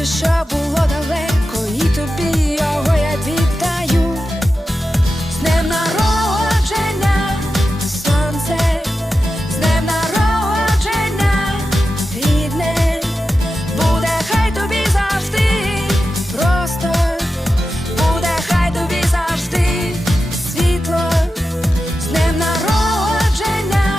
to shop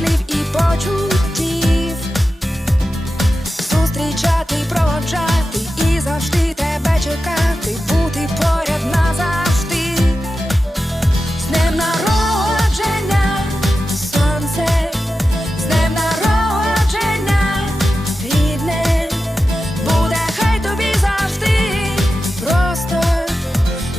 sleep.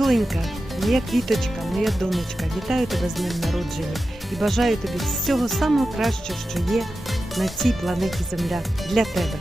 Юленька, моя квіточка, моя донечка, вітаю тебе з днем народження і бажаю тобі всього самого кращого, що є на цій планеті Земля для тебе.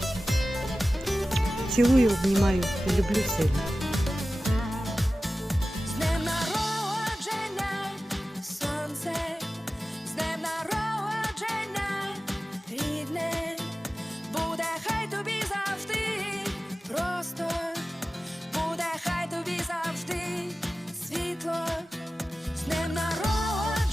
Цілую, обнімаю і люблю сильно.